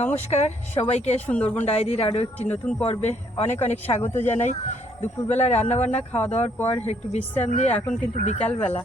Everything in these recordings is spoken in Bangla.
নমস্কার সবাইকে সুন্দরবন ডায়েরির আরও একটি নতুন পর্বে অনেক অনেক স্বাগত জানাই। দুপুরবেলা রান্নাবান্না খাওয়া দাওয়ার পর একটু বিশ্রাম নিয়ে এখন কিন্তু বিকালবেলা।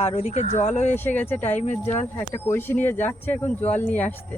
আর ওদিকে জলও এসে গেছে টাইমের জল। একটা কলসি নিয়ে যাচ্ছে এখন জল নিয়ে আসতে।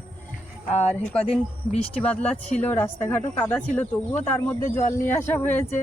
আর কদিন বৃষ্টি বাদলা ছিল রাস্তাঘাটও কাদা ছিল তবুও তার মধ্যে জল নিয়ে আসা হয়েছে।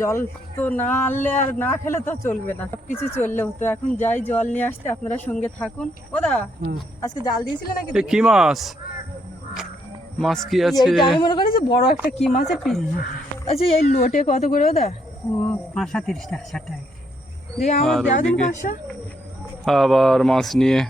জল তো না আনলে আর না খেলে তো চলবে না। সব কিছু চললেও তো এখন যাই জল নিয়ে আসতে আপনারা সঙ্গে থাকুন। ওদা আজকে জাল দিয়েছিলে নাকি কি মাছ? মাছ কি আছে? আমি মনে করি যে বড় একটা কি মাছের পিস। আচ্ছা এই লোটে কত করে ওদা ও পাঁচশো তিরিশ টাকা ষাট টাকা। দিয়ে আমার দেওয়া দিন? পাঁচশো। আবার মাছ নিয়ে।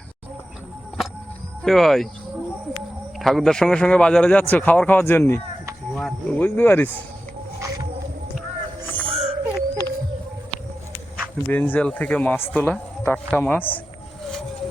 এ ভাই ঠাকুরদার সঙ্গে সঙ্গে বাজারে যাচ্ছ খাবার খাওয়ার জন্য? বুঝতে পারিস। বেঞ্জাল থেকে মাছ তোলা টাটকা মাছ।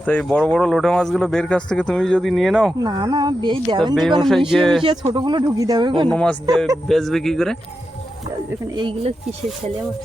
তাই বড় বড় লোটে মাছগুলো বের কাছ থেকে তুমি যদি নিয়ে নাও না না বেই দেবেন বেই দিবেন মশাই মিশিয়ে যে- মিশিয়ে ছোটগুলো ঢুকিয়ে দেবে অন্য মাছ দে- বেচবে কি করে? এখন এইগুলো কিসের ছেলে মাছ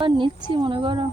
আর নিচ্ছি মনে করো।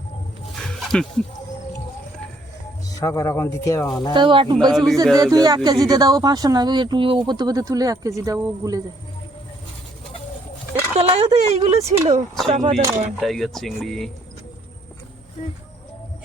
সব রকম দিতে পারব না। তাও একটু বেশি বেশি দিয়ে তুমি এক কেজি দিয়ে দাও পাঁচশো না একটু উপর থেকে তুলে এক কেজি দাও গুলে যায়। এর তলায়ও তো এইগুলো ছিল। টাইগার চিংড়ি।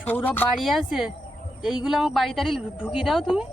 সৌরভ বাড়ি আছে? এইগুলো আমার বাড়ি তাড়ি ঢুকিয়ে দাও তুমি।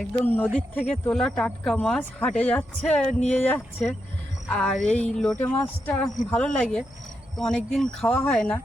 একদম নদীর থেকে তোলা টাটকা মাছ হাটে যাচ্ছে, নিয়ে যাচ্ছে। আর এই লোটে মাছটা ভালো লাগে। অনেক দিন খাওয়া হয় না।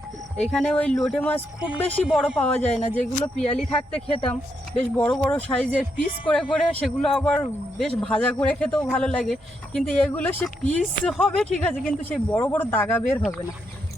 এখানে ওই লোটে মাছ খুব বেশি বড় পাওয়া যায় না। যেগুলো পিয়ালি থাকতে খেতাম, বেশ বড় বড় সাইজের পিস করে করে সেগুলো আবার বেশ ভাজা করে খেতেও ভালো লাগে। কিন্তু এগুলো সে পিস হবে ঠিক আছে, কিন্তু সেই বড় বড় দাগা বের হবে না।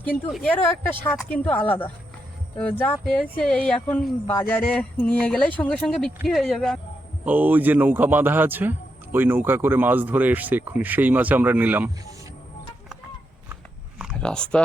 কিন্তু এরও একটা স্বাদ কিন্তু আলাদা। তো যা পেয়েছে এই এখন বাজারে নিয়ে গেলেই সঙ্গে সঙ্গে বিক্রি হয়ে যাবে। ওই যে নৌকা বাঁধা আছে, ওই নৌকা করে মাছ ধরে এসছে এক্ষুনি। সেই মাছ আমরা নিলাম। রাস্তা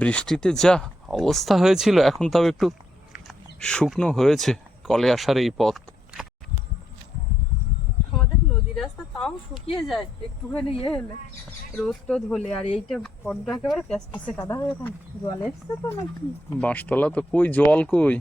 বৃষ্টিতে যা অবস্থা হয়েছিল এখন তাও একটু শুকনো হয়েছে কলে আসার এই পথ। আমাদের নদী রাস্তা তাও শুকিয়ে যায় একটুখানি ইয়ে হলে। রোদ টোদ হলে আর এইটা বড্ড একেবারে প্যাস প্যাসে কাদা হয়ে এখন জল এসছে তো নাকি? বাঁশতলা তো কই জল কই?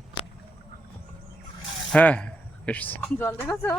হ্যাঁ এসছে। জল দেখাছো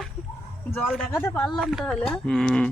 জল দেখাতে পারলাম তাহলে হুম।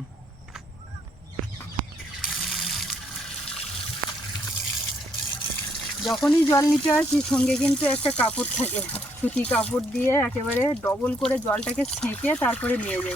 যখনই জল নিতে আসি, সঙ্গে কিন্তু একটা কাপড় থাকে। সুতি কাপড় দিয়ে একেবারে ডবল করে জলটাকে ছেঁকে তারপরে নিয়ে যাই।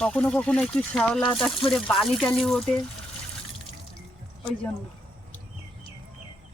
কখনো কখনো একটু শ্যাওলা, তারপরে বালি টালি ওঠে। ওই জন্য।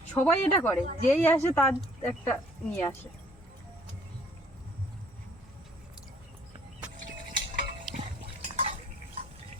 সবাই এটা করে। যেই আসে তার একটা নিয়ে আসে।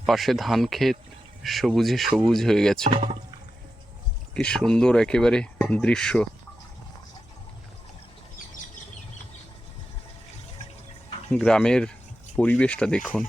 পাশে ধান ক্ষেত সবুজে সবুজ হয়ে গেছে। কি সুন্দর একেবারে দৃশ্য। গ্রামের পরিবেশটা দেখুন।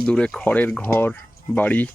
দূরে খড়ের ঘর, বাড়ি,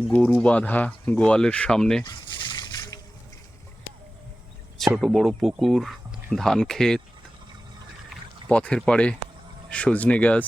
গরু বাঁধা গোয়ালের সামনে। ছোট বড় পুকুর, ধান ক্ষেত, পথের পাড়ে সজনে গাছ।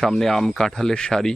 সামনে আম কাঁঠালের সারি।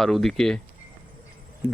আর ওদিকে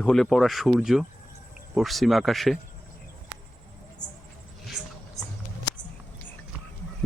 ঢলে পড়া সূর্য পশ্চিম আকাশে।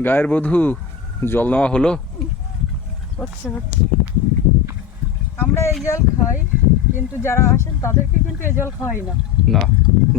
গায়ের বধূ জল নেওয়া হলো? আমরা এই জল খাই কিন্তু যারা আসেন তাদেরকে কিন্তু এই জল খাওয়াই না। না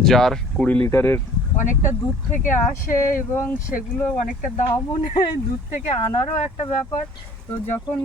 যার কুড়ি লিটারের অনেকটা দূর থেকে আসে এবং সেগুলো অনেকটা দামও নেয়। দূর থেকে আনারও একটা ব্যাপার। তো যখন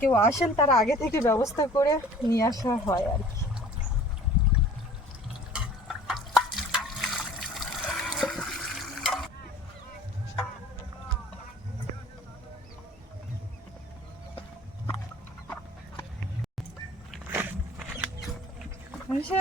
কেউ আসেন, তার আগে থেকে ব্যবস্থা করে নিয়ে আসা হয় আর কি।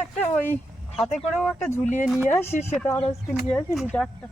একটা ওই হাতে করেও একটা ঝুলিয়ে নিয়ে আসি সেটা আর আজকে নিয়ে আসি নিটা একটা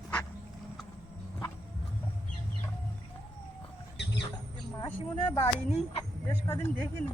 মাসি মনে হয় বাড়ি নেই বেশ কদিন দেখিনি।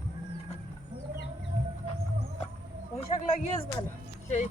পুঁইশাক লাগিয়েছ ভালো? সেই।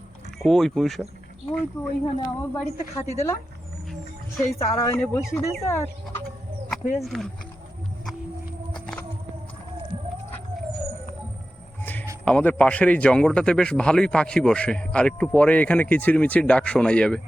কই পয়সা ওই তো ওইখানে আমার বাড়িতে খাতি দিলাম সেই চারা এনে বসিয়ে দিয়েছে আর বেশ আমাদের পাশের এই জঙ্গলটাতে বেশ ভালোই পাখি বসে আর একটু পরে এখানে কিচিরমিচির ডাক শোনা যাবে।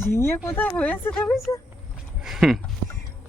ঝিঙে কোথায় হয়েছে দেখেছ।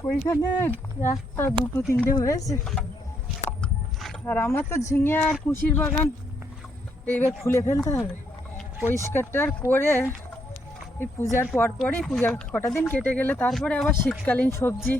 ওইখানে একটা দুটো তিনটে হয়েছে। আর আমার তো ঝিঙে আর কুশির বাগান এইবার খুলে ফেলতে হবে। পরিষ্কারটার করে এই পূজার পর পরই পূজা কটা দিন কেটে গেলে তারপরে আবার শীতকালীন সবজি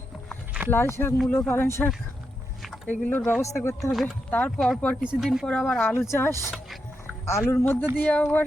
লাল শাক মূলো পালং শাক এগুলোর ব্যবস্থা করতে হবে। তারপর পর কিছুদিন পর আবার আলু চাষ। আলুর মধ্যে দিয়ে আবার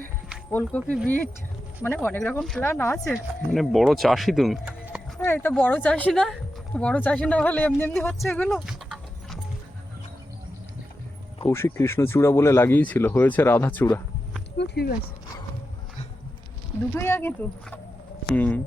ওলকপি বিট মানে অনেক রকম প্ল্যান আছে। মানে বড় চাষি তুমি? হ্যাঁ এটা বড় চাষি না। বড় চাষি না হলে এমনি এমনি হচ্ছে এগুলো। কৌশিক কৃষ্ণচূড়া বলে লাগিয়েছিল। হয়েছে রাধা চূড়া। ঠিক আছে। দুটোই আগে তো। হুম।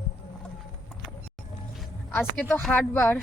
আজকে তো হাটবার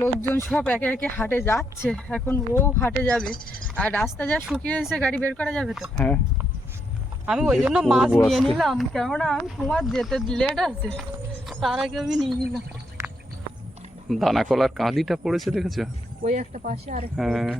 লোকজন সব একে একে হাটে যাচ্ছে। এখন ও হাটে যাবে আর রাস্তা যা শুকিয়েছে গাড়ি বের করা যাবে তো? হ্যাঁ। আমি ওই জন্য মাছ নিয়ে নিলাম কেননা আমি তোমার যেতে লেট আছে তার আগে আমি নিয়ে নিলাম। দানা কলার কাঁদিটা পড়েছে দেখেছ? ওই একটা পাশে আর হ্যাঁ।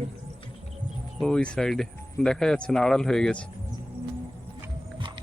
ওই সাইডে দেখা যাচ্ছে না আড়াল হয়ে গেছে।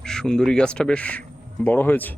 সুন্দরী গাছটা বেশ বড় হয়েছে।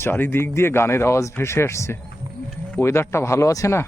চারিদিক দিয়ে গানের আওয়াজ ভেসে আসছে। ওয়েদারটা ভালো আছে না?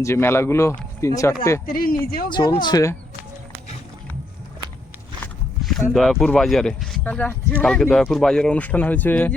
যে মেলাগুলো তিন চারটে চলছে। দয়াপুর বাজারে। কালকে দয়াপুর বাজারে অনুষ্ঠান হয়েছে।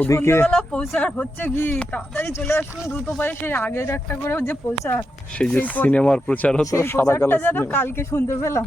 ওদিকে- পৌঁছার হচ্ছে কি? তাড়াতাড়ি চলে আসুন দ্রুত পায়ে সেই আগের একটা করে যে পৌঁছার। সেই যে সিনেমার প্রচার হতো সাদা কালো কালকে শুনতে পেলাম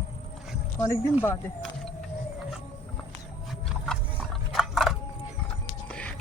অনেকদিন বাদে।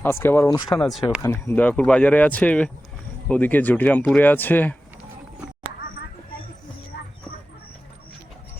আজকে আবার অনুষ্ঠান আছে ওখানে। দয়াপুর বাজারে আছে ওদিকে জটিরামপুরে আছে।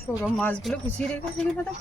সৌরভ মাছগুলো কুচিয়ে রেখেছে কি কথা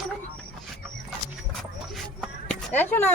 এসো না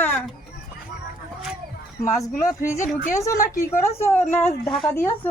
মাছগুলো ফ্রিজে ঢুকিয়েছো না কি করেছ? না ঢাকা দিয়েছ?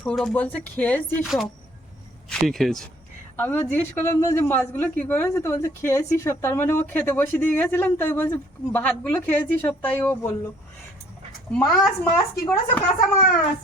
সৌরভ বলছে খেয়েছি সব। কি খেয়েছে? আমিও জিজ্ঞেস করলাম না যে মাছগুলো কি করেছে তো বলছে খেয়েছি সব। তার মানে ও খেতে বসে দিয়ে গেছিলাম তাই বলছে ভাতগুলো খেয়েছি সব। তাই ও বলল মাছ মাছ কি করেছ? কাঁচা মাছ!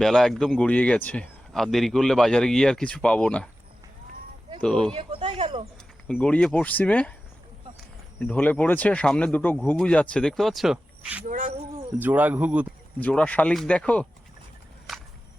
বেলা একদম গড়িয়ে গেছে আর দেরি করলে বাজারে গিয়ে আর কিছু পাবো না। তো কোথায় গেল? গড়িয়ে পশ্চিমে ঢলে পড়েছে সামনে দুটো ঘুঘু যাচ্ছে দেখতে পাচ্ছ? জোড়া ঘুঘু জোড়া শালিক দেখো।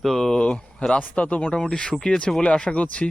তো রাস্তা তো মোটামুটি শুকিয়েছে বলে আশা করছি।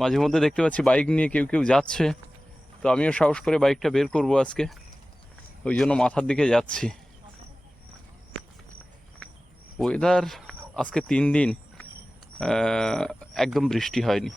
মাঝে মধ্যে দেখতে পাচ্ছি বাইক নিয়ে কেউ কেউ যাচ্ছে। তো আমিও সাহস করে বাইকটা বের করব আজকে। ওই জন্য মাথার দিকে যাচ্ছি। ওয়েদার আজকে তিন দিন একদম বৃষ্টি হয়নি।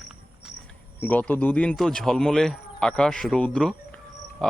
গত দুদিন তো ঝলমলে আকাশ, রৌদ্র,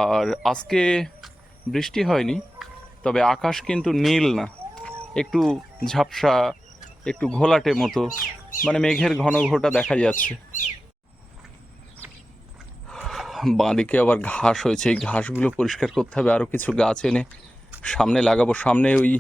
আর আজকে বৃষ্টি হয়নি, তবে আকাশ কিন্তু নীল না। একটু ঝাপসা একটু ঘোলাটে মতো মানে মেঘের ঘন ঘোটা দেখা যাচ্ছে। বাঁদিকে আবার ঘাস হয়েছে, এই ঘাসগুলো পরিষ্কার করতে হবে আরও কিছু গাছ এনে সামনে লাগাবো। সামনে ওই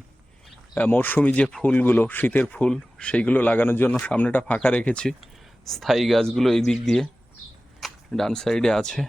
মরশুমি যে ফুলগুলো, শীতের ফুল, সেইগুলো লাগানোর জন্য সামনেটা ফাঁকা রেখেছি। স্থায়ী গাছগুলো এই দিক দিয়ে, ডান সাইডে আছে।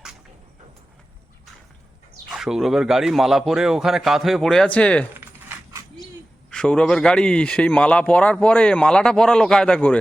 সৌরভের গাড়ি মালা পরে ওখানে কাত হয়ে পড়ে আছে? সৌরভের গাড়ি সেই মালা পরার পরে মালাটা পরালো কায়দা করে।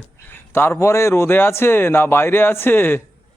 তারপরে রোদে আছে না বাইরে আছে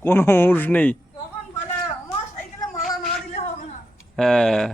কোনো হুঁশ নেই। তখন বলে আমার সাইকেলে মালা না দিলে হবে না। হ্যাঁ।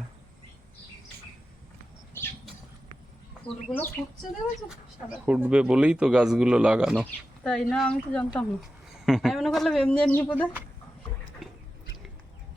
ফুলগুলো ফুটছে দেখেছ? সাদা ফুটবে বলেই তো গাছগুলো লাগানো। তাই না? আমি তো জানতাম না। আমি মনে করলাম এমনি এমনি বোধ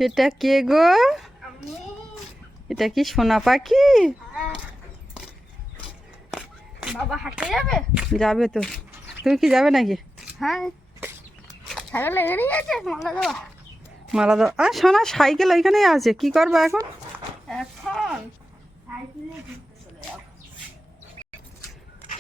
এটা কে গো? এটা কি সোনা পাখি? বাবা হাঁটতে যাবে? যাবে তো। তুমি কি যাবে নাকি? হ্যাঁ। গেছে মালা দেওয়া। মালা দাও আর সোনা সাইকেল ওইখানেই আছে। কি করব এখন? এখন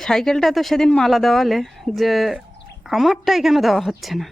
সাইকেলটা তো সেদিন মালা দেওয়ালে যে আমারটাই কেন দেওয়া হচ্ছে না।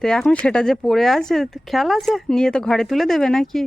তো এখন সেটা যে পড়ে আছে খেয়াল আছে? নিয়ে তো ঘরে তুলে দেবে নাকি?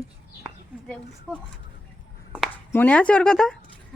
মনে আছে ওর কথা?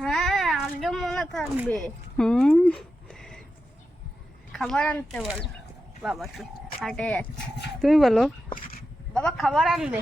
হ্যাঁ আগে মনে থাকবে। হুম। খাবার আনতে বলো বাবাকে হাটে যাচ্ছে। তুমি বলো। বাবা খাবার আনবে?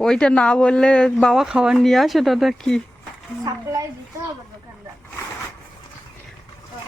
ওইটা না বললে বাবা খাবার নিয়ে আসে ওটা কি? সাপ্লাই দিতে হবে দোকানদার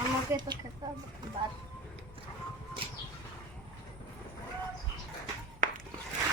আমাকে তো খেতে হবে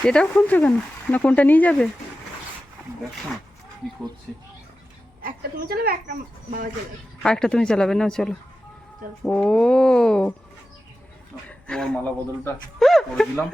এটাও খুলছো কেন? না কোনটা নিয়ে যাবে? দেখো কি করছি। একটা তুমি চালাবে একটা বাবা চালাবে। আরেকটা তুমি চালাবে না চলো। ও। তোমার মালা বদলটা করে দিলাম।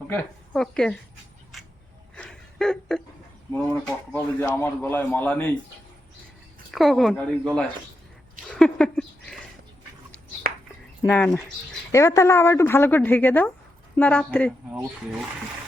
ওকে? ওকে। মনে মনে কষ্ট পাবে যে আমার গলায় মালা নেই। কখন? গাড়ির গলায়। না না। এবার তাহলে আবার একটু ভালো করে ঢেকে দাও। না রাত্রে। হ্যাঁ, অবশ্যই অবশ্যই।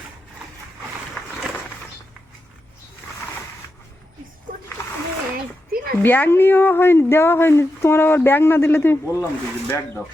ব্যাগ নিয়েও হয়নি দেওয়া হয়নি। তোমার আবার ব্যাগ না দিলে তুমি বললাম তো যে ব্যাগ দাও।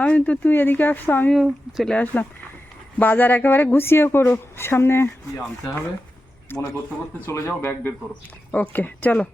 আমি তো তুই এদিকে আসছো আমিও চলে আসলাম। বাজার একেবারে গুছিয়ে করো সামনে। আনতে হবে? মনে করতে করতে চলে যাও ব্যাগ বের করো। ওকে চলো।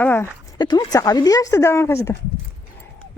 আবার এ তুমি চাবি দিয়ে আসতে দাও আমার কাছে দাও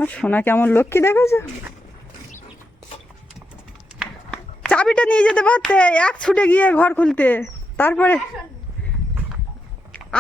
আর সোনা কেমন লক্ষ্মী দেখেছ? চাবিটা নিয়ে যেতে পারতে এক ছুটে গিয়ে ঘর খুলতে। তারপরে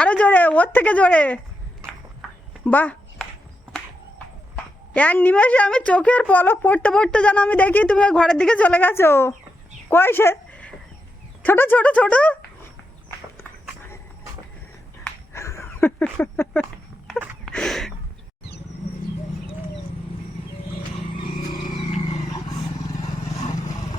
আরও জোরে ওর থেকে জোরে। বাহ। এক নিমেষে আমি চোখের পলক পড়তে পড়তে যেন আমি দেখি তুমি ঘরের দিকে চলে গেছো। কয় সে? ছোট ছোট ছোট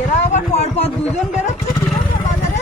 এরা আবার পর পর দুজন বেরোচ্ছে ঠিক আছে বাজারে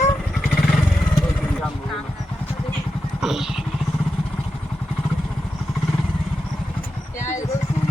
পেঁয়াজ রসুন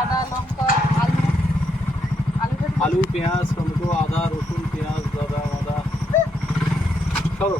আদা লঙ্কা আলু আলুটা আলু পেঁয়াজ টমেটো আদা রসুন পেঁয়াজ দাদা আদা চলো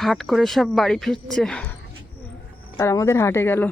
হাট করে সব বাড়ি ফিরছে। আর আমাদের হাটে গেল।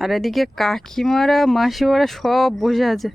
আর এদিকে কাকিমারা মাসিমারা সব বসে আছে।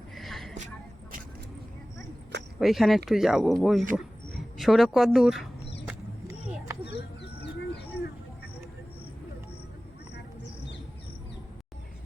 ওইখানে একটু যাব বসবো। সৌরভ কত দূর?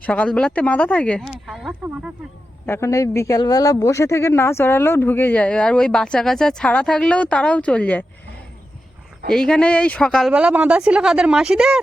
সকালবেলাতে মাথা থাকে? এখন এই বিকেলবেলা বসে থেকে না চড়ালেও ঢুকে যায়। আর ওই বাচ্চা কাচ্চা ছাড়া থাকলেও তারাও চল যায়। এইখানে এই সকালবেলা বাঁধা ছিল কাদের মাসিদের?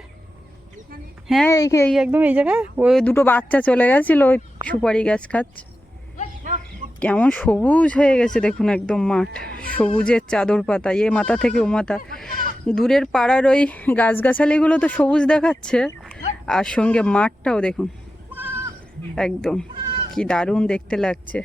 হ্যাঁ এই এই একদম এই জায়গায়। ওই দুটো বাচ্চা চলে গেছিল, ওই সুপারি গাছ খাচ্ছে। কেমন সবুজ হয়ে গেছে দেখুন একদম মাঠ। সবুজের চাদর পাতা, এ মাথা থেকে ও মাথা। দূরের পাড়ার ওই গাছগাছালিগুলো তো সবুজ দেখাচ্ছে। আর সঙ্গে মাঠটাও দেখুন। একদম কি দারুণ দেখতে লাগছে।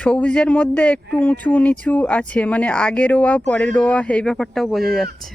সবুজের মধ্যে একটু উঁচু নিচু আছে মানে আগের রোয়া, পরের রোয়া, এই ব্যাপারটাও বোঝা যাচ্ছে।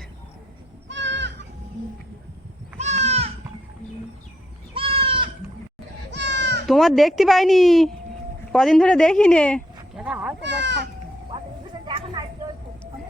তোমার দেখতে পাইনি? কদিন ধরে দেখিনি?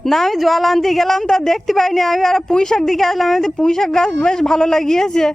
না, আমি জল আনতে গেলাম, তা দেখতে পাইনি। আমি আর পুঁই শাক দিকে আসলাম, আমি পুঁই শাক গাছ বেশ ভালো লাগিয়েছে।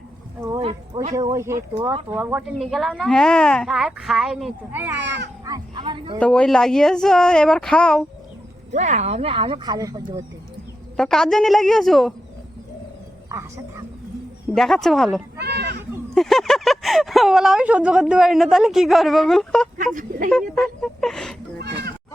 হ্যাঁ তো তো ওই লাগিয়েছো এবার খাও তো আমি আমি সহ্য করতে তো কার জন্য লাগিয়েছো দেখাচ্ছে ভালো বলে আমি সহ্য করতে পারি না তাহলে কি করব ওগুলো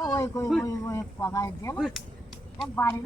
ওই ওই ওই ওই পাকায় দেব বাড়ি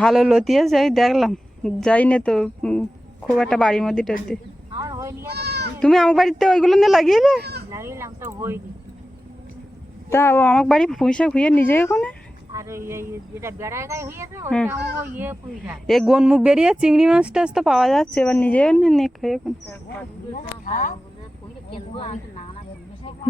ভালো লতিয়েছে আমি দেখলাম। যাই না তো খুব একটা বাড়ির মধ্যে টদ্দি তুমি আমার বাড়িতে ওইগুলো নিয়ে লাগিয়েলে? তো ও আমার বাড়ি পুঁইশা খুঁয়ে নিজে ওখানে? পুইটা এ গোনমুখ বেরিয়ে চিংড়ি মাছ টাছ তো পাওয়া যাচ্ছে, এবার নিজে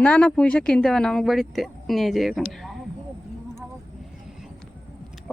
না না পুঁইশা কিনতে হবে না আমার বাড়িতে নিয়ে যাই ওখানে।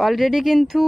অলরেডি কিন্তু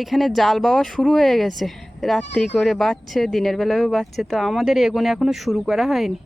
এইখানে জাল বাওয়া শুরু হয়ে গেছে। রাত্রি করে বাচ্ছে দিনের বেলায়ও বাচ্ছে তো আমাদের এগোনে এখনও শুরু করা হয়নি।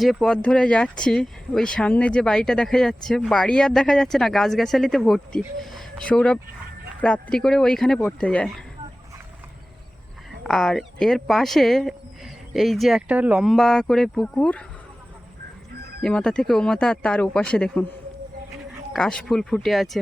যে পথ ধরে যাচ্ছি, ওই সামনে যে বাড়িটা দেখা যাচ্ছে, বাড়ি আর দেখা যাচ্ছে না, গাছগাছালিতে ভর্তি। সৌরভ রাত্রি করে ওইখানে পড়তে যায়। আর এর পাশে এই যে একটা লম্বা করে পুকুর, এ মাথা থেকে ও মাথা তার ওপাশে দেখুন। কাশফুল ফুটে আছে।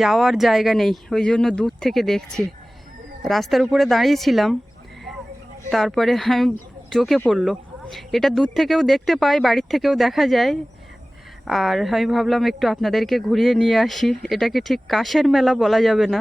যাওয়ার জায়গা নেই, ওই জন্য দূর থেকে দেখছি। রাস্তার উপরে দাঁড়িয়েছিলাম, তারপরে আমি চোখে পড়ল। এটা দূর থেকেও দেখতে পাই, বাড়ির থেকেও দেখা যায়। আর আমি ভাবলাম একটু আপনাদেরকে ঘুরিয়ে নিয়ে আসি। এটাকে ঠিক কাশের মেলা বলা যাবে না?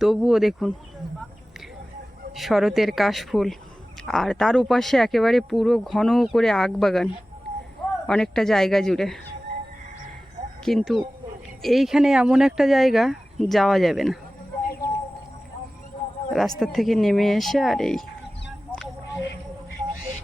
তবুও দেখুন, শরতের কাশফুল আর তার উপাশে একেবারে পুরো ঘন করে আগ বাগান, অনেকটা জায়গা জুড়ে। কিন্তু এইখানে এমন একটা জায়গা, যাওয়া যাবে না। রাস্তার থেকে নেমে এসে আর এই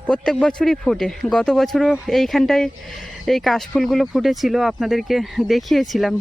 প্রত্যেক বছরই ফোটে। গত বছরও এইখানটায় এই কাশফুলগুলো ফুটেছিল, আপনাদেরকে দেখিয়েছিলাম,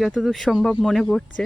যতদূর সম্ভব মনে পড়ছে।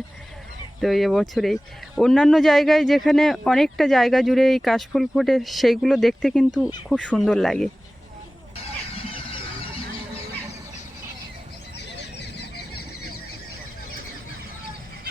তো এবছরেই অন্যান্য জায়গায় যেখানে অনেকটা জায়গা জুড়ে এই কাশফুল ফোটে সেইগুলো দেখতে কিন্তু খুব সুন্দর লাগে।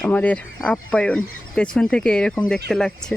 আমাদের আপ্যায়ন, পেছন থেকে এরকম দেখতে লাগছে।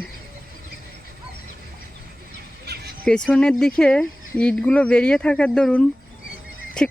পেছনের দিকে ইটগুলো বেরিয়ে থাকার দরুন ঠিক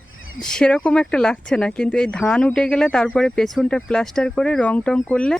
সেরকম একটা লাগছে না, কিন্তু এই ধান উঠে গেলে তারপরে পেছনটা প্লাস্টার করে রং টং করলে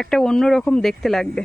একটা অন্য রকম দেখতে লাগবে।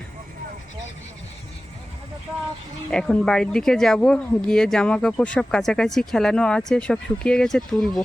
এখন বাড়ির দিকে যাব, গিয়ে জামা কাপড় সব কাছাকাছি খেলানো আছে, সব শুকিয়ে গেছে, তুলবো।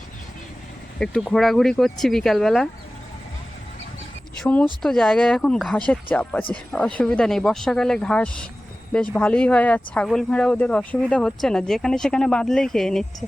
একটু ঘোরাঘুরি করছি বিকালবেলা। সমস্ত জায়গায় এখন ঘাসের চাপ আছে। অসুবিধা নেই। বর্ষাকালে ঘাস বেশ ভালোই হয় আর ছাগল ভেড়া ওদের অসুবিধা হচ্ছে না। যেখানে সেখানে বাঁধলেই খেয়ে নিচ্ছে।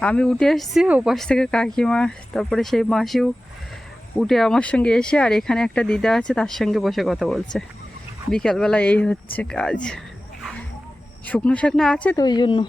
আমি উঠে এসেছি, ওপাশ থেকে কাকিমা, তারপরে সেই মাসিও উঠে আমার সঙ্গে এসে আর এখানে একটা দিদা আছে, তার সঙ্গে বসে কথা বলছে। বিকালবেলা এই হচ্ছে কাজ। শুকনো শাকনা আছে তো ওই জন্য।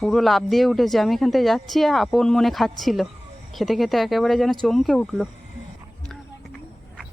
পুরো লাভ দিয়ে উঠেছে। আমি এখান থেকে যাচ্ছি, আপন মনে খাচ্ছিল। খেতে খেতে একেবারে যেন চমকে উঠল।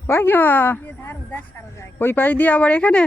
ওই কি ওই পাশ দিয়ে আবার এখানে?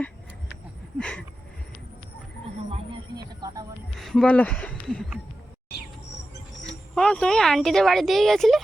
বলো। ও তুমি আন্টিদের বাড়ি দিয়ে গেছিলে?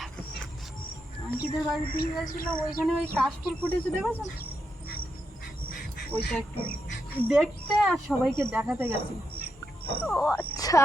আন্টিদের বাড়ি দিয়ে গেছিলাম ওইখানে ওই কাশফুল ফুটেছে দেখেছ? ওইটা একটু দেখতে আর সবাইকে দেখাতে গেছি। ও আচ্ছা।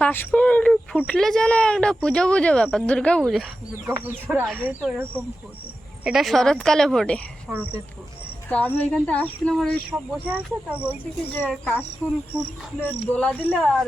কাশফুল ফুটলে যেন একটা পুজো পুজো ব্যাপার দুর্গা পুজো। দুর্গা পুজোর আগেই তো এরকম ফোটে। এটা শরৎকালে ফোটে। শরতের ফুল তা আমি ওইখানটা আসছিলাম আর সব বসে আছে তা বলছে কি যে কাশফুল ফুটলে দোলা দিলে আর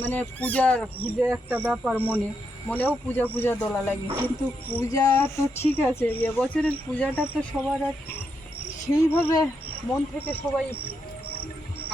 মানে পূজার যে একটা ব্যাপার মনে মনেও পূজা পূজা দোলা লাগে। কিন্তু পূজা তো ঠিক আছে এবছরের পূজাটা তো সবার আর সেইভাবে মন থেকে সবাই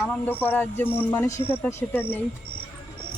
আনন্দ করার যে মন মানসিকতা সেটা নেই।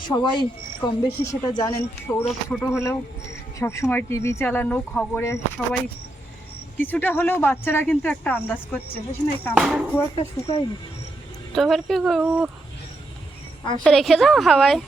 সবাই কম বেশি সেটা জানেন সৌরভ ছোট হলেও সবসময় টিভি চালানো খবরে সবাই কিছুটা হলেও বাচ্চারা কিন্তু একটা আন্দাজ করছে। বেশ না এই কামড়ার খুব একটা শুকায়নি। তো এবার কি করব রেখে দাও হাওয়ায়।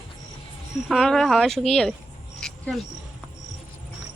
আমার হাওয়ায় শুকিয়ে যাবে। চল।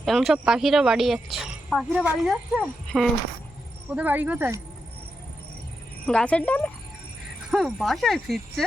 এখন সব পাখিরা বাড়ি যাচ্ছে। পাখিরা বাড়ি যাচ্ছে? হ্যাঁ। ওদের বাড়ি কোথায়? গাছের ডালে। বাসায় ফিরছে?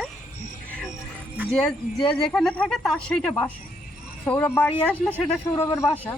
যে যে যেখানে থাকে তার সেইটা বাসা। সৌরভ বাড়ি আসলে সেটা সৌরভের বাসা।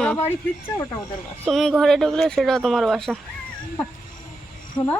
ওরা বাড়ি ফিরছে ওটা ওদের বাসা। তুমি ঘরে ঢুকলে সেটাও তোমার বাসা। শোনা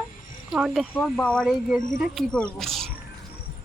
আগে। তোর বাবার এই গেঞ্জিটা কি করব?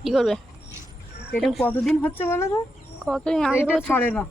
কি করবে? এটা কতদিন হচ্ছে বলো তো? কতদিন? এটা বছর ছাড়ে না।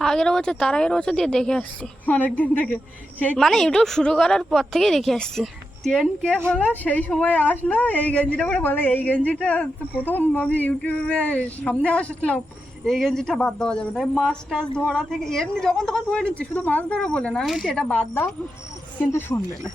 আগের বছর তার আগের বছর দিয়ে দেখে আসছি। অনেকদিন থেকে। সেই মানে ইউটিউব শুরু করার পর থেকেই দেখে আসছি। টেন কে হলো সেই সময় আসলো এই গেঞ্জিটা করে বলে এই গেঞ্জিটা তো প্রথম আমি ইউটিউবে সামনে আসলাম এই গেঞ্জিটা বাদ দেওয়া যাবে না। মাছ টাছ ধরা থেকে এমনি যখন তখন ধরে নিচ্ছে শুধু মাছ ধরা বলে না আমি বলছি এটা বাদ দাও। কিন্তু শুনবে না।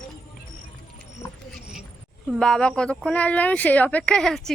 বাবা কতক্ষণে আসবে? আমি সেই অপেক্ষায় আছি।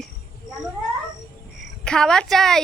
খাবার চাই।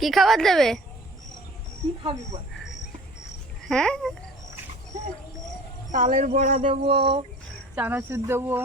কি খাবার দেবে? কি খাবি হ্যাঁ? তালের বড়া দেবো চানাচুর দেবো।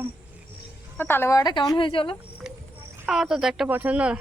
আর তালের বড়াটা কেমন হয়েছে বলো? আমার তো একটা পছন্দ না।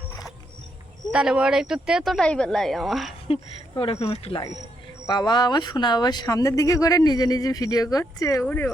তাহলে বড় একটু তেতো টাইপের লাগে আমার। ওরকম একটু লাগে। বাবা আমার সোনা বাবার সামনের দিকে করে নিজে নিজে ভিডিও করছে ওরে।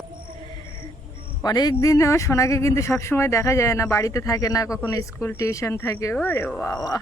অনেক দিন আমার সোনাকে কিন্তু সবসময় দেখা যায় না বাড়িতে থাকে না কখনো স্কুল টিউশন থাকে ওরে বাবা।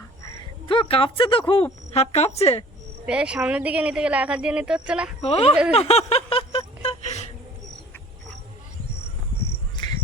তো কাঁপছে তো খুব হাত কাঁপছে? সামনের দিকে নিতে গেলে এক হাত দিয়ে নিতে হচ্ছে না।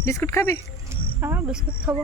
বিস্কুট খাবি? হ্যাঁ বিস্কুট খাব।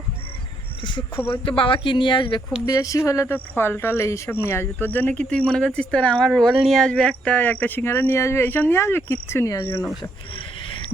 বিস্কুট খাব? তো বাবা কি নিয়ে আসবে? খুব বেশি হলে তো ফল টল এইসব নিয়ে আসবে। তোর জন্য কি তুই মনে করছিস তোর আমার রোল নিয়ে আসবে একটা একটা সিঙ্গারা নিয়ে আসবে এইসব নিয়ে আসবে? কিচ্ছু নিয়ে আসবে না ওসব।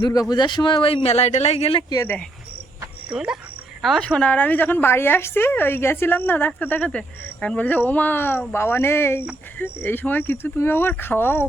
দুর্গা পূজার সময় ওই মেলায় টেলায় গেলে কে দেয়? তুমি না আমার সোনা আর আমি যখন বাড়ি আসছি ওই গেছিলাম না ডাক্তার দেখাতে তখন বলছে ও মা বাবা নেই। এই সময় কিছু তুমি আমার খাওয়াও।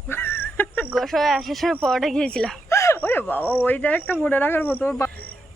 গোসলে আসার সময় পরোটা খেয়েছিলাম। ওরে বাবা ওইটা একটা মনে রাখার মতো।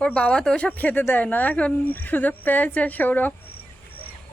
ওর বাবা তো ওসব খেতে দেয় না। এখন সুযোগ পেয়েছে সৌরভ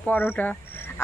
পরোটা।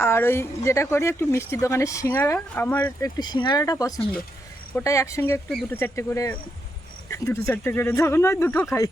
আর ওই যেটা করি একটু মিষ্টির দোকানের সিঙ্গারা। আমার একটু সিঙ্গারাটা পছন্দ। ওটাই একসঙ্গে একটু দুটো চারটে করে দুটো চারটে করে যখন হয় দুটো খাই।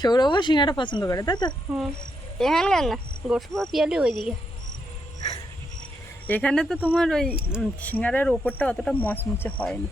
সৌরভও সিঙ্গারা পছন্দ করে তাই তো? হুম। এখানকার না গোসল পিয়ালি ওইদিকে। এখানে তো তোমার ওই সিঙ্গারার ওপরটা অতটা মচমচে হয় না।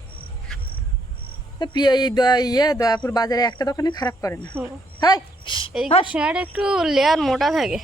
তো পি- এই দয়া ইয়ে দয়াপুর বাজারে একটা দোকানে খারাপ করে না। হাই। এদিকে সিঙ্গাটা একটু লেয়ার মোটা থাকে।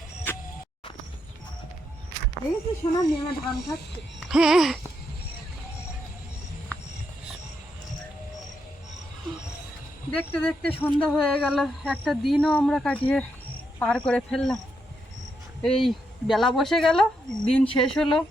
এই যে সোনা নেমে ধান খাচ্ছে। হ্যাঁ। দেখতে দেখতে সন্ধ্যা হয়ে গেল। একটা দিনও আমরা কাটিয়ে পার করে ফেললাম। এই বেলা বসে গেল দিন শেষ হলো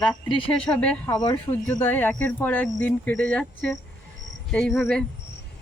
রাত্রি শেষ হবে আবার সূর্যোদয় একের পর এক দিন কেটে যাচ্ছে। এইভাবে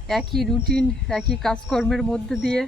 একই রুটিন একই কাজকর্মের মধ্যে দিয়ে।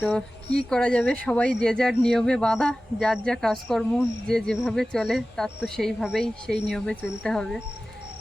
তো কি করা যাবে? সবাই যে যার নিয়মে বাঁধা, যার যা কাজকর্ম, যে যেভাবে চলে, তার তো সেইভাবেই সেই নিয়মে চলতে হবে।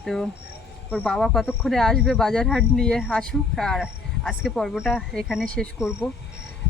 তো ওর বাবা কতক্ষণে আসবে বাজার হাট নিয়ে আসুক, আর আজকে পর্বটা এখানে শেষ করব।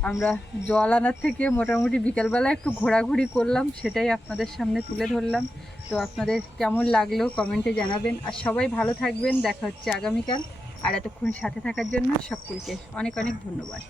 আমরা জল আনার থেকে মোটামুটি বিকালবেলা একটু ঘোরাঘুরি করলাম, সেটাই আপনাদের সামনে তুলে ধরলাম। তো আপনাদের কেমন লাগল কমেন্টে জানাবেন। আর সবাই ভালো থাকবেন, দেখা হচ্ছে আগামীকাল। আর এতক্ষণ সাথে থাকার জন্য সকলকে অনেক অনেক ধন্যবাদ।